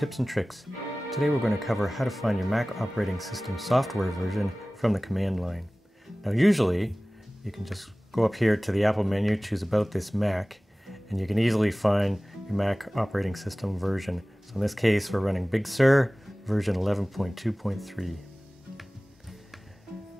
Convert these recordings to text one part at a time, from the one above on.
Tips and Tricks. Today we're going to cover how to find your Mac operating system software version from the command line. Now usually you can just go up here to the Apple menu, choose About This Mac, and you can easily find your Mac operating system version. So in this case we're running Big Sur version 11.2.3.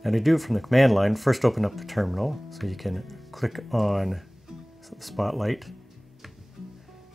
Now to do it from the command line, first open up the terminal so you can click on spotlight,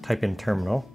type in terminal,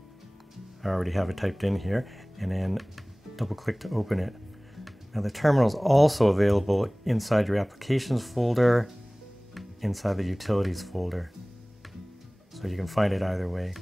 I already have it typed in here, and then double click to open it. Now the terminal is also available inside your applications folder, inside the utilities folder. So you can find it either way.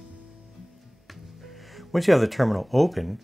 Once you have the terminal open,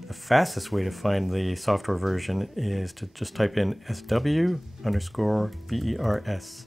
the fastest way to find the software version is to just type in sw underscore VERS.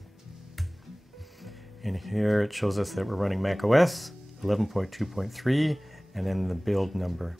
And here it shows us that we're running Mac OS 11.2.3 and then the build number.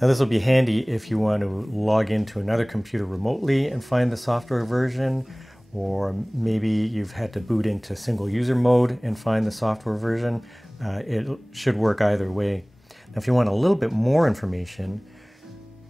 Now this will be handy if you want to log into another computer remotely and find the software version, or maybe you've had to boot into single user mode and find the software version. Uh, it should work either way. Now if you want a little bit more information,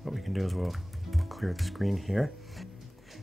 what we can do is we'll clear the screen here.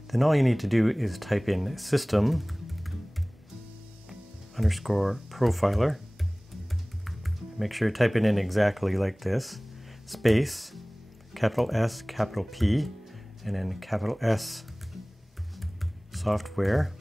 Then all you need to do is type in system underscore profiler Make sure you type it in exactly like this. Space, capital S, capital P, and then capital S software,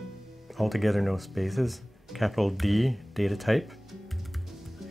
altogether no spaces, capital D, data type,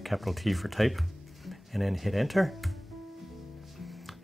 capital T for type, and then hit enter.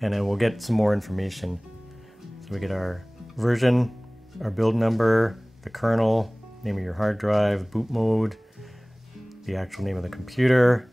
And then we'll get some more information. So we get our version, our build number, the kernel, name of your hard drive, boot mode, the actual name of the computer,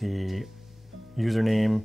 the username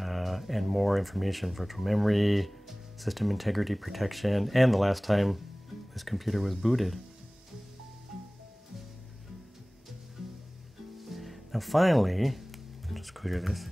uh, and more information, virtual memory, system integrity protection, and the last time this computer was booted. Now finally, I'll just clear this.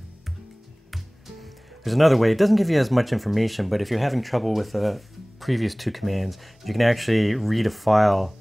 There's another way. It doesn't give you as much information, but if you're having trouble with the previous two commands, you can actually read a file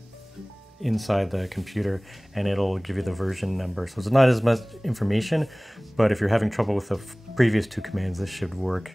inside the computer and it'll give you the version number. So it's not as much information, but if you're having trouble with the previous two commands, this should work.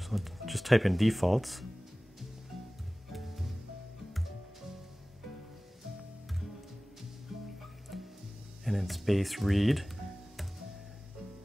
So just type in defaults. And then space read,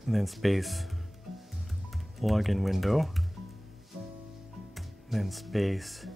and then space login window, and then space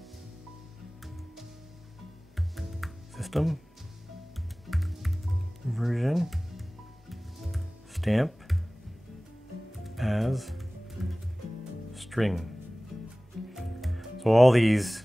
version stamp as string. So all these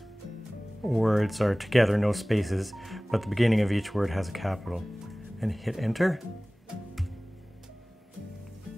words are together, no spaces, but the beginning of each word has a capital. And hit enter.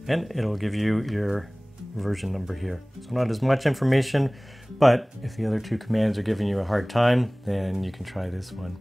And it'll give you your version number here. So not as much information, but if the other two commands are giving you a hard time, then you can try this one.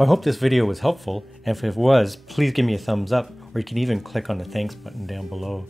Well, I hope this video was helpful, and if it was, please give me a thumbs up, or you can even click on the thanks button down below.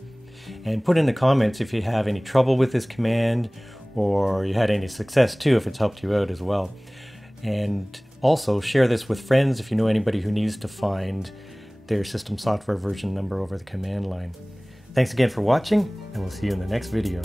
And put in the comments if you have any trouble with this command, or you had any success too, if it's helped you out as well. And also share this with friends if you know anybody who needs to find their system software version number over the command line. Thanks again for watching, and we'll see you in the next video.